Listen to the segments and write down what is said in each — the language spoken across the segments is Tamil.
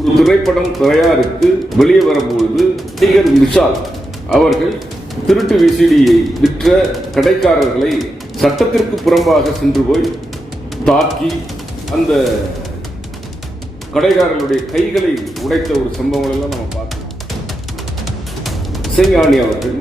ஒரு திரைப்படம் தயாரித்து வெளியே வரும்பொழுது நடிகர் விஷால் அவர்கள் திருட்டு விசிடியை விற்ற கடைக்காரர்களை சட்டத்திற்கு புறம்பாக சென்று போய் தாக்கி அந்த கடைக்காரர்களுடைய கைகளை உடைத்த ஒரு சம்பவங்கள் எல்லாம் நம்ம பார்த்தோம் இசைஞானி அவர்கள்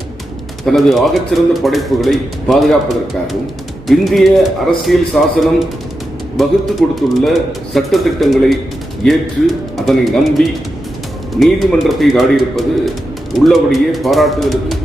தனது ஆகச்சிறந்த படைப்புகளை பாதுகாப்பதற்காகவும் இந்திய அரசியல் சாசனம் வகுத்து கொடுத்துள்ள சட்ட திட்டங்களை ஏற்று அதனை நம்பி நீதிமன்றத்தை நாடியிருப்பது உள்ளபடியே பாராட்டுவதற்கு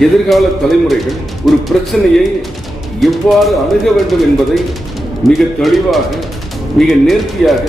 எதிர்கால தலைமுறைகள் ஒரு பிரச்சனையை எவ்வாறு அணுக வேண்டும் என்பதை மிக தெளிவாக மிக நேர்த்தியாக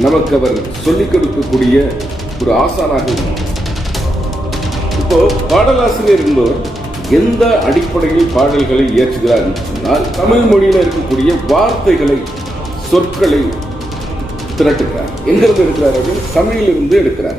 நமக்கு அவர் சொல்லிக் கொடுக்கக்கூடிய ஒரு ஆசானாக இப்போ பாடலாசிரியர் என்பவர் எந்த அடிப்படையில் பாடல்களை இயற்றுகிறார் என்று சொன்னால் தமிழ் மொழியில் இருக்கக்கூடிய வார்த்தைகளை சொற்களை திரட்டுகிறார். எங்கிருந்து எடுக்கிறார் அப்படின்னு தமிழிலிருந்து எடுக்கிறார்.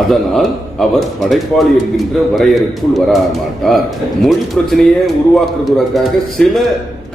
அதனால் அவர் படைப்பாளி என்கின்ற வரையறைக்குள் வர மாட்டார். மொழி பிரச்சனையை உருவாக்குவதற்காக சில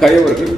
கயவர்கள்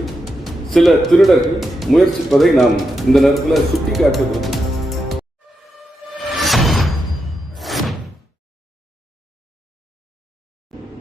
சில திருடர்கள் முயற்சிப்பதை நாம் இந்த நேரத்தில் சுட்டிக்காட்ட விரும்புகிறோம்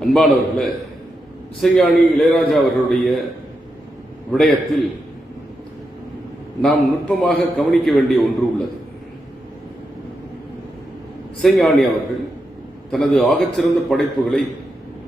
அன்பானவர்களே இசைஞானி இளையராஜா அவர்களுடைய விடயத்தில் நாம் நுட்பமாக கவனிக்க வேண்டிய ஒன்று உள்ளது. இசைஞானி அவர்கள் தனது ஆகச்சிறந்த படைப்புகளை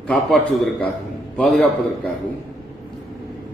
காப்பாற்றுவதற்காகவும் பாதுகாப்பதற்காகவும்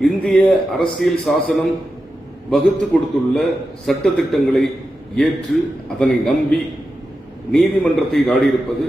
இந்திய அரசியல் சாசனம் வகுத்து கொடுத்துள்ள சட்டத்திட்டங்களை ஏற்று அதனை நம்பி நீதிமன்றத்தை நாடியிருப்பது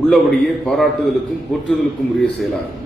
உள்ளபடியே பாராட்டுதலுக்கும் போற்றுதலுக்கும் உரிய செயலாகும்.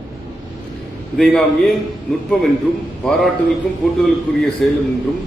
இதை நாம் ஏன் நுட்பம் என்றும் பாராட்டுதலுக்கும் போற்றுதலுக்குரிய செயல் என்றும்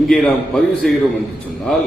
இங்கே நாம் பதிவு செய்கிறோம் என்று சொன்னால்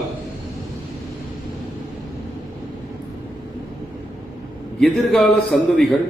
எதிர்கால சந்ததிகள்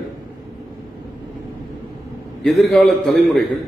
எதிர்கால தலைமுறைகள்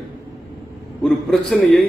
ஒரு பிரச்சனையை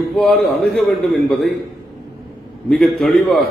எவ்வாறு அணுக வேண்டும் என்பதை மிக தெளிவாக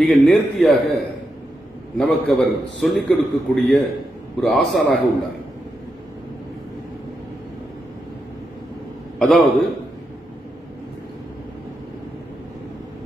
மிக நேர்த்தியாக நமக்கு அவர் சொல்லிக் கொடுக்கக்கூடிய ஒரு ஆசானாக உள்ளார். அதாவது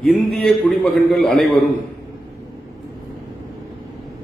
இந்திய குடிமகன்கள் அனைவரும்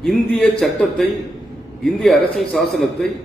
இந்திய சட்டத்தை இந்திய அரசியல் சாசனத்தை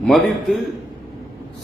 மதித்து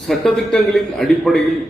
சட்டத்திட்டங்களின் அடிப்படையில்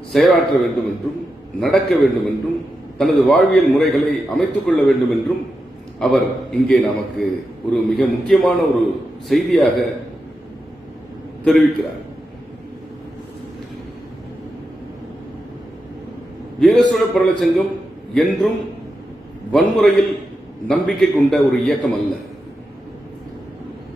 செயலாற்ற வேண்டும் என்றும் நடக்க வேண்டும் என்றும் தனது வாழ்வியல் முறைகளை அமைத்துக் கொள்ள வேண்டும் என்றும் அவர் இங்கே நமக்கு ஒரு மிக முக்கியமான ஒரு செய்தியாக தெரிவிக்கிறார். வீரசோழ பரலச்சங்கம் என்றும் வன்முறையில் நம்பிக்கை கொண்ட ஒரு இயக்கம் அல்ல.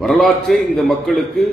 வரலாற்றை இந்த மக்களுக்கு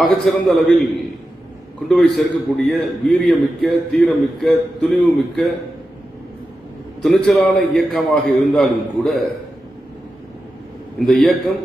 ஆகச்சிறந்த அளவில் கொண்டு போய் சேர்க்கக்கூடிய வீரியமிக்க தீரமிக்க துணிவுமிக்க துணிச்சலான இயக்கமாக இருந்தாலும் கூட இந்த இயக்கம்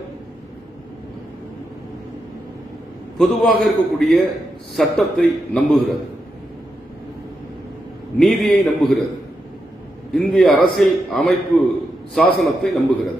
பொதுவாக இருக்கக்கூடிய சட்டத்தை நம்புகிறது. நீதியை நம்புகிறது. இந்திய அரசியல் அமைப்பு சாசனத்தை நம்புகிறது.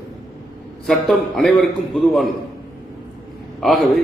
சட்டம் அனைவருக்கும் பொதுவானது. ஆகவே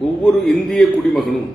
ஒவ்வொரு இந்திய குடிமகனும்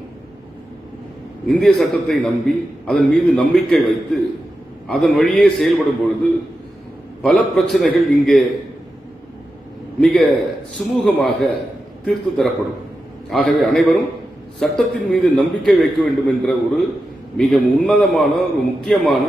இந்திய சட்டத்தை நம்பி அதன் மீது நம்பிக்கை வைத்து அதன் வழியே செயல்படும் பொழுது பல பிரச்சனைகள் இங்கே மிக சுமூகமாக தீர்த்து தரப்படும். ஆகவே அனைவரும் சட்டத்தின் மீது நம்பிக்கை வைக்க வேண்டும் என்ற ஒரு மிக உன்னதமான ஒரு முக்கியமான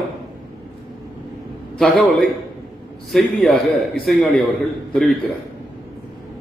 தகவலை செய்தியாக இசைஞானி அவர்கள் தெரிவிக்கிறார்.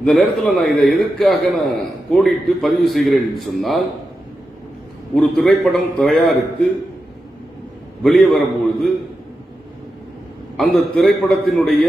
இந்த நேரத்தில் நான் இதை எதற்காக நான் கோடிட்டு பதிவு செய்கிறேன் என்று சொன்னால் ஒரு திரைப்படம் தயாரித்து வெளியே வரும்பொழுது அந்த திரைப்படத்தினுடைய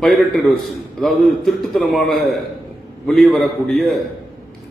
பைரட்டட் வெர்ஷன் அதாவது திருட்டுத்தனமான வெளியே வரக்கூடிய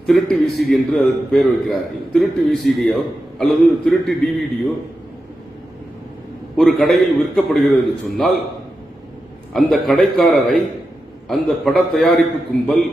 திருட்டு விசிடி என்று அதற்கு பெயர் வைக்கிறார்கள். திருட்டு விசிடியோ அல்லது திருட்டு டிவிடியோ ஒரு கடையில் விற்கப்படுகிறது என்று சொன்னால் அந்த கடைக்காரரை அந்த பட தயாரிப்பு கும்பல்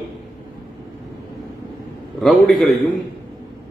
ரவுடிகளையும்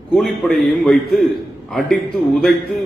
கூலிப்படையையும் வைத்து அடித்து உதைத்து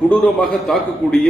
கொடூரமாக தாக்கக்கூடிய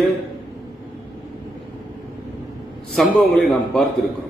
சம்பவங்களை நாம் பார்த்திருக்கிறோம்.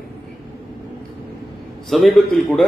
சமீபத்தில் கூட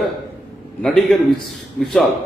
நடிகர் விஷால்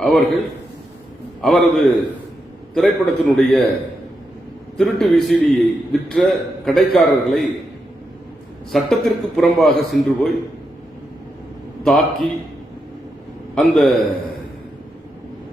அவர்கள் அவரது திரைப்படத்தினுடைய திருட்டு விசிடியை விற்ற கடைக்காரர்களை சட்டத்திற்கு புறம்பாக சென்று போய் தாக்கி அந்த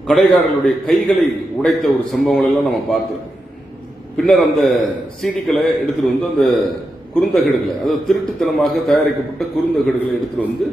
கடைக்காரர்களுடைய கைகளை உடைத்த ஒரு சம்பவங்கள் எல்லாம் நம்ம பார்த்தோம் பின்னர் அந்த சீடிக்களை எடுத்துட்டு வந்து அந்த குறுந்தகடுகளை அதாவது திருட்டுத்தனமாக தயாரிக்கப்பட்ட குறுந்தகடுகளை எடுத்துட்டு வந்து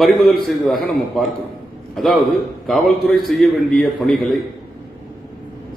பறிமுதல் செய்ததாக நம்ம பார்க்கிறோம். அதாவது காவல்துறை செய்ய வேண்டிய பணிகளை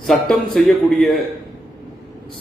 சட்டம் செய்யக்கூடிய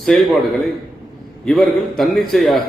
செயல்பாடுகளை இவர்கள் தன்னிச்சையாக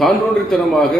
தான்றோன்றித்தனமாக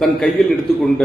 தன் கையில் எடுத்துக்கொண்ட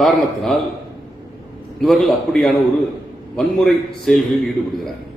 காரணத்தினால் இவர்கள் அப்படியான ஒரு வன்முறை செயல்களில் ஈடுபடுகிறார்கள்.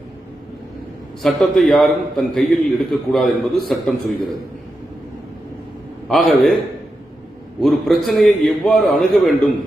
சட்டத்தை யாரும் தன் கையில் எடுக்கக்கூடாது என்பது சட்டம் சொல்கிறது. ஆகவே ஒரு பிரச்சனையை எவ்வாறு அணுக வேண்டும்?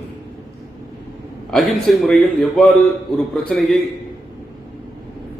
அகிம்சை முறையில் எவ்வாறு ஒரு பிரச்சனையை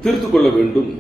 தீர்த்துக் கொள்ள வேண்டும்?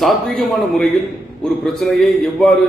சாத்வீகமான முறையில் ஒரு பிரச்சனையை எவ்வாறு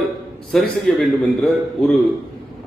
சரி செய்ய வேண்டும் என்ற ஒரு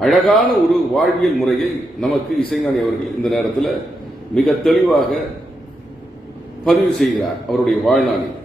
அழகான ஒரு வாழ்வியல் முறையை நமக்கு இசைஞானி அவர்கள் இந்த நேரத்தில் மிக தெளிவாக பதிவு செய்கிறார் அவருடைய வாழ்நாளில்.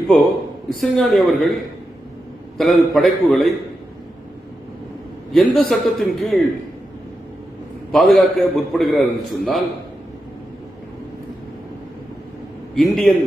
இப்போ இசைஞானி அவர்கள் தனது படைப்புகளை எந்த சட்டத்தின் கீழ் பாதுகாக்க முற்படுகிறார் என்று சொன்னால் Indian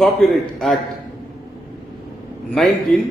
copyright act nineteen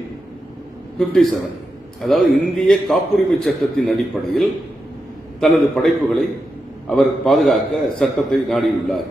fifty seven. அதாவது இந்திய காப்புரிமை சட்டத்தின் அடிப்படையில் தனது படைப்புகளை அவர் பாதுகாக்க சட்டத்தை நாடியுள்ளார்.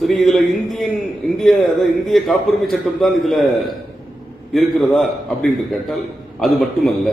சரி இதுல இந்தியன் இந்திய அதாவது இந்திய காப்புரிமை சட்டம் தான் இதுல இருக்கிறதா அப்படின்னு கேட்டால் அது மட்டுமல்ல.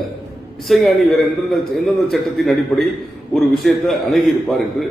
இசைஞானி வேற எந்தெந்த எந்தெந்த சட்டத்தின் அடிப்படையில் ஒரு விஷயத்தை அணுகியிருப்பார் என்று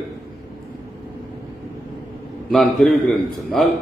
நான் தெரிவிக்கிறேன் சொன்னால்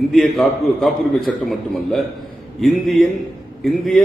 இந்திய காப்பு காப்புரிமை சட்டம் மட்டுமல்ல இந்தியன் இந்திய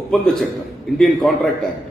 ஒப்பந்த சட்டம் Indian contract act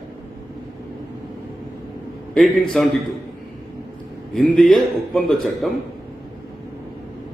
eighteen seventy two இந்திய ஒப்பந்த சட்டம்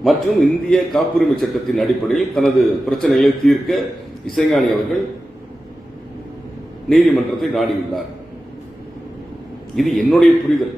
மற்றும் இந்திய காப்புரிமை சட்டத்தின் அடிப்படையில் தனது பிரச்சனைகளை தீர்க்க இசைஞானி அவர்கள் நீதிமன்றத்தை நாடியுள்ளார். இது என்னுடைய புரிதல்.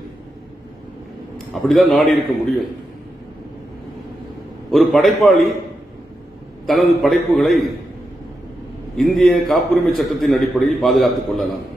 அப்படிதான் நாடி இருக்க முடியும். ஒரு படைப்பாளி தனது படைப்புகளை இந்திய காப்புரிமை சட்டத்தின் அடிப்படையில் பாதுகாத்துக் கொள்ளலாம்.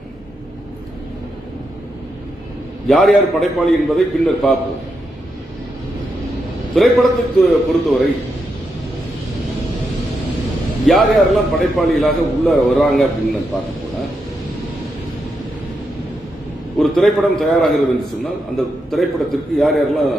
யார் யார் படைப்பாளி என்பதை பின்னர் பார்ப்போம். திரைப்படத்தை பொறுத்தவரை யார் யாரெல்லாம் படைப்பாளிகளாக உள்ள வர்றாங்க அப்படின்னு பார்க்க போனா ஒரு திரைப்படம் தயாராகிறது என்று சொன்னால் அந்த திரைப்படத்திற்கு யார் யாரெல்லாம்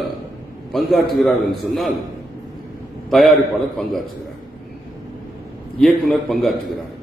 பங்காற்றுகிறார்கள் என்று சொன்னால் தயாரிப்பாளர் பங்காற்றுகிறார். இயக்குனர் பங்காற்றுகிறார்.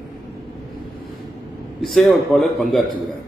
இசையமைப்பாளர் பங்காற்றுகிறார்.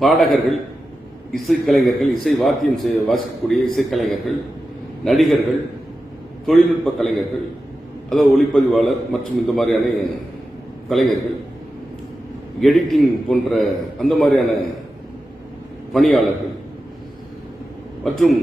பாடகர்கள் இசைக்கலைஞர்கள் இசை வாத்தியம் செய்ய வாசிக்கக்கூடிய இசைக்கலைஞர்கள் நடிகர்கள் தொழில்நுட்ப கலைஞர்கள் அதாவது ஒளிப்பதிவாளர் மற்றும் இந்த மாதிரியான கலைஞர்கள் எடிட்டிங் போன்ற அந்த மாதிரியான பணியாளர்கள் மற்றும்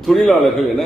தொழிலாளர்கள் என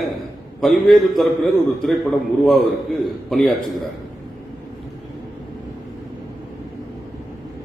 பல்வேறு தரப்பினர் ஒரு திரைப்படம் உருவாவதற்கு பணியாற்றுகிறார்கள்.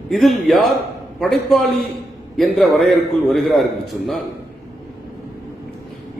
இதில் யார் படைப்பாளி என்ற வரையறுக்குள் வருகிறார் என்று சொன்னால்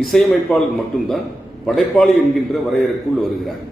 இசையமைப்பாளர் மட்டும்தான் படைப்பாளி என்கின்ற வரையறுக்குள் வருகிறார்.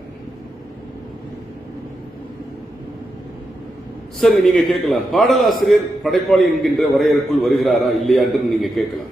சரி நீங்க கேட்கலாம். பாடலாசிரியர் படைப்பாளி என்கின்ற வரையறுக்குள் வருகிறாரா இல்லையா என்று நீங்க கேட்கலாம்.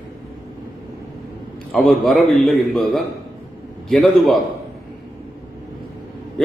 அவர் வரவில்லை என்பதுதான் எனது வாதம்.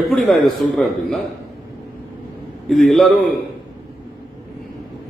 எப்படி நான் இதை சொல்றேன் அப்படின்னா இது எல்லாரும்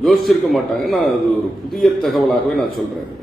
யோசிச்சிருக்க மாட்டாங்க. நான் அது ஒரு புதிய தகவலாகவே நான் சொல்றேன்.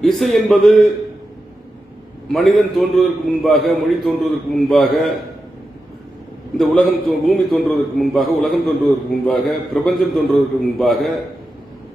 இசை என்பது மனிதன் தோன்றுவதற்கு முன்பாக மொழி தோன்றுவதற்கு முன்பாக இந்த உலகம் தோ- பூமி தோன்றுவதற்கு முன்பாக உலகம் தோன்றுவதற்கு முன்பாக பிரபஞ்சம் தோன்றுவதற்கு முன்பாக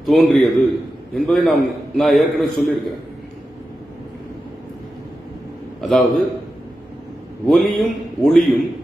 தோன்றியது என்பதை நாம் நான் ஏற்கனவே சொல்லியிருக்கிறேன். அதாவது ஒலியும் ஒளியும்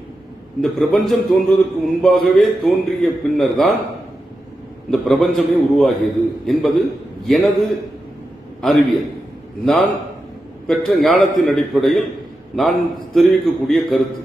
இந்த பிரபஞ்சம் தோன்றுவதற்கு முன்பாகவே தோன்றிய பின்னர் தான் இந்த பிரபஞ்சமே உருவாகியது என்பது எனது அறிவியல். நான் பெற்ற ஞானத்தின் அடிப்படையில் நான் தெரிவிக்கக்கூடிய கருத்து.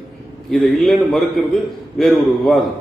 இதை இல்லைன்னு மறுக்கிறது வேறு ஒரு விவாதம்.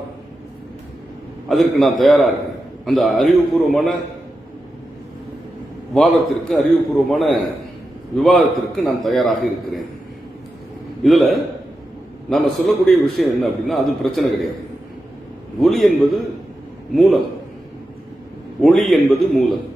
அதற்கு நான் தயாரா இருக்கேன். அந்த அறிவுபூர்வமான வாதத்திற்கு அறிவுபூர்வமான விவாதத்திற்கு நான் தயாராக இருக்கிறேன். இதுல நாம சொல்லக்கூடிய விஷயம் என்ன அப்படின்னா அது பிரச்சனை கிடையாது. ஒளி என்பது மூலம். ஒளி என்பது மூலம்.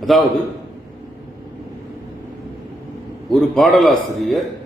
அதாவது ஒரு பாடலாசிரியர்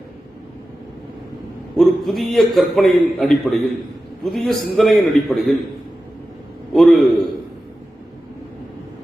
ஒரு புதிய கற்பனையின் அடிப்படையில் புதிய சிந்தனையின் அடிப்படையில் ஒரு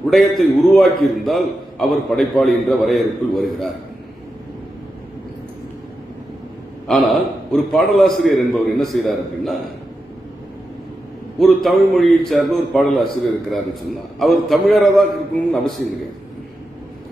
விடயத்தை உருவாக்கியிருந்தால் அவர் படைப்பாளி என்ற வரையறுப்பில் வருகிறார். ஆனால் ஒரு பாடலாசிரியர் என்பவர் என்ன செய்யறாரு அப்படின்னா ஒரு தமிழ் மொழியை சார்ந்த ஒரு பாடலாசிரியர் இருக்கிறாருன்னு சொன்னா அவர் தமிழராக தான் இருக்கணும்னு அவசியம் கிடையாது.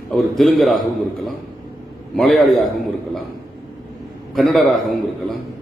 அவர் தெலுங்கராகவும் இருக்கலாம் மலையாளியாகவும் இருக்கலாம் கன்னடராகவும் இருக்கலாம்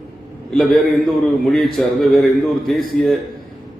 இல்ல வேற எந்த ஒரு மொழியை சார்ந்த வேற எந்த ஒரு தேசிய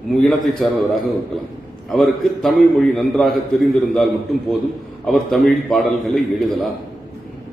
மு- இனத்தை சார்ந்தவராகவும் இருக்கலாம். அவருக்கு தமிழ் மொழி நன்றாக தெரிந்திருந்தால் மட்டும் போதும் அவர் தமிழில் பாடல்களை எழுதலாம்.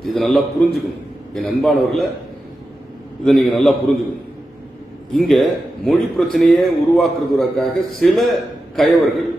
இது நல்லா புரிஞ்சுக்கணும். என் அன்பானவர்களை இதை நீங்க நல்லா புரிஞ்சுக்கணும். இங்க மொழி பிரச்சனையை உருவாக்குறதுக்காக சில கயவர்கள்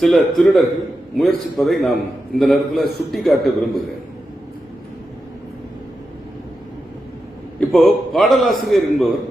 சில திருடர்கள் முயற்சிப்பதை நாம் இந்த நேரத்தில் சுட்டிக்காட்ட விரும்புகிறேன். இப்போ பாடலாசிரியர் என்பவர்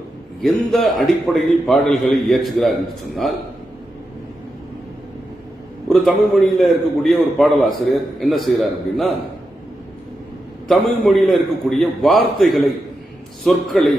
எந்த அடிப்படையில் பாடல்களை இயற்றுகிறார் என்று சொன்னால் ஒரு தமிழ் மொழியில இருக்கக்கூடிய ஒரு பாடலாசிரியர் என்ன செய்யறார் அப்படின்னா தமிழ் மொழியில இருக்கக்கூடிய வார்த்தைகளை சொற்களை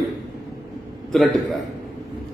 திரட்டுகிறார்.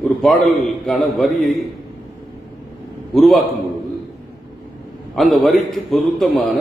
ஒரு பாடலுக்கான வரியை உருவாக்கும் பொழுது அந்த வரிக்கு பொருத்தமான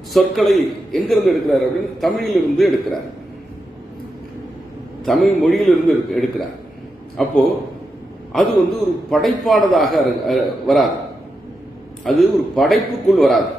சொற்களை எங்கிருந்து எடுக்கிறார் அப்படின்னு தமிழிலிருந்து எடுக்கிறார். தமிழ் மொழியிலிருந்து எடுக்கிறார். அப்போ அது வந்து ஒரு படைப்பானதாக வராது. அது ஒரு படைப்புக்குள் வராது.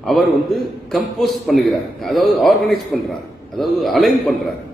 அவர் வந்து கம்போஸ் பண்ணுகிறார். அதாவது ஆர்கனைஸ் பண்றார். அதாவது அலைன் பண்றார்.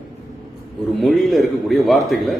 ஒரு மொழியில இருக்கக்கூடிய வார்த்தைகளை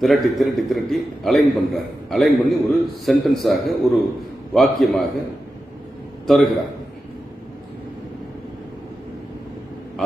திரட்டி திரட்டி திரட்டி அலைன் பண்ணுறார் அலைன் பண்ணி ஒரு சென்டென்ஸாக ஒரு வாக்கியமாக தருகிறார்.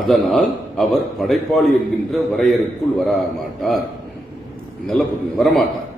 அதனால் அவர் படைப்பாளி என்கின்ற வரையறைக்குள் வரமாட்டார் நல்ல புரியுங்க வரமாட்டார்.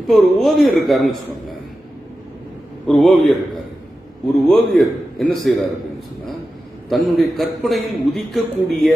இப்போ ஒரு ஓவியர் இருக்காருன்னு வச்சுக்கோங்களேன். ஒரு ஓவியர் இருக்காரு. ஒரு ஓவியர் என்ன செய்யறாரு அப்படின்னு சொன்னா தன்னுடைய கற்பனையில் உதிக்கக்கூடிய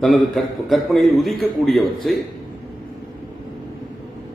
தனது கற்ப- கற்பனையில் உதிக்கக்கூடியவற்றை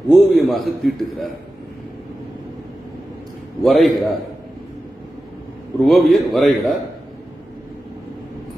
ஓவியமாக தீட்டுகிறார். வரைகிறார். ஒரு ஓவியர் வரைகிறார்.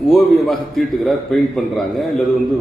ஓவியமாக தீட்டுகிறார் பெயிண்ட் பண்றாங்க அல்லது வந்து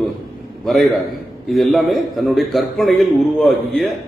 வரைகிறாங்க. இது எல்லாமே தன்னுடைய கற்பனையில் உருவாகிய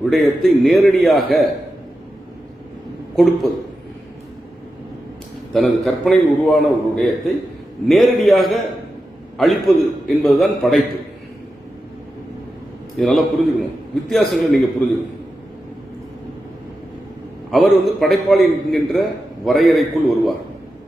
விடயத்தை நேரடியாக கொடுப்பது. தனது கற்பனையில் உருவான ஒரு விடயத்தை நேரடியாக அழிப்பது என்பதுதான் படைப்பு. இது நல்லா புரிஞ்சுக்கணும். வித்தியாசங்களை நீங்க புரிஞ்சுக்கணும். அவர் வந்து படைப்பாளி என்கின்ற வரையறைக்குள் வருவார்.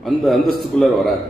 அந்த அந்தஸ்துக்குள்ள வரார்.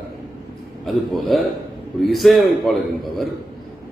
அதுபோல ஒரு இசையமைப்பாளர் என்பவர்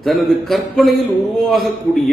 தனது கற்பனையில் உருவாகக்கூடிய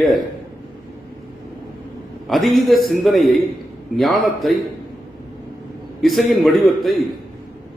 அதீத சிந்தனையை ஞானத்தை இசையின் வடிவத்தை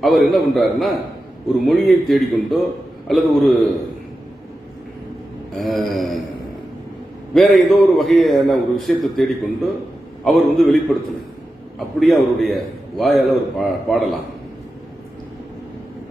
அவர் என்ன பண்றாருன்னா ஒரு மொழியை தேடிக்கொண்டோ அல்லது ஒரு வேற ஏதோ ஒரு வகையான ஒரு விஷயத்தை தேடிக்கொண்டு அவர் வந்து வெளிப்படுத்தல அப்படியே அவருடைய வாயால் அவர் பா- பாடலாம்.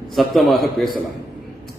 சத்தமாக பேசலாம்.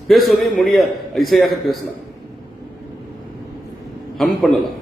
பேசுவதே மொழிய இசையாக பேசலாம். ஹம் பண்ணலாம்.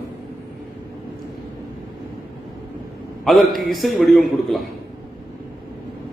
அதற்கு இசை வடிவம் கொடுக்கலாம்.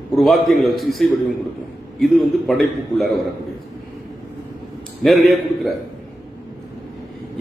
ஒரு வாத்தியங்களை வச்சு இசை வடிவம் கொடுக்கலாம். இது வந்து படைப்புக்குள்ளார வரக்கூடியது. நேரடியாக கொடுக்கிறார்.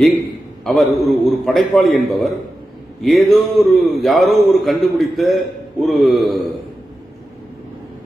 எங் அவர் ஒரு ஒரு படைப்பாளி என்பவர் ஏதோ ஒரு யாரோ ஒரு கண்டுபிடித்த ஒரு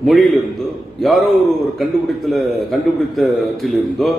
மொழியிலிருந்தோ யாரோ ஒரு ஒரு கண்டுபிடித்தல கண்டுபிடித்தவற்றிலிருந்தோ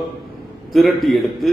திரட்டி எடுத்து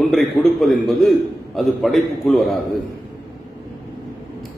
ஒன்றை கொடுப்பது என்பது அது படைப்புக்குள் வராது.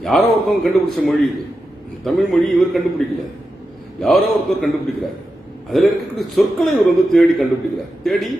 யாரோ ஒருத்தவங்க கண்டுபிடிச்ச மொழி இது. தமிழ் மொழி இவர் கண்டுபிடிக்கல. யாரோ ஒருத்தர் கண்டுபிடிக்கிறார். அதில் இருக்கக்கூடிய சொற்களை இவர் வந்து தேடி கண்டுபிடிக்கிறார். தேடி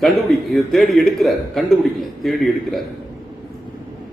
கண்டுபிடி இதை தேடி எடுக்கிறார். கண்டுபிடிக்கல. தேடி எடுக்கிறார்.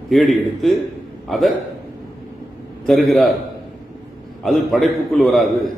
தேடி எடுத்து அதை தருகிறார். அது படைப்புக்குள் வராது.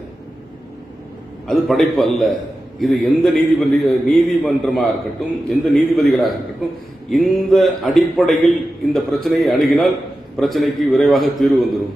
அது படைப்பு அல்ல. இது எந்த நீதிபதி நீதிமன்றமாக இருக்கட்டும் எந்த நீதிபதிகளாக இருக்கட்டும் இந்த அடிப்படையில் இந்த பிரச்சனையை அணுகினால் பிரச்சனைக்கு விரைவாக தீர்வு வந்துடும்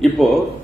இப்போ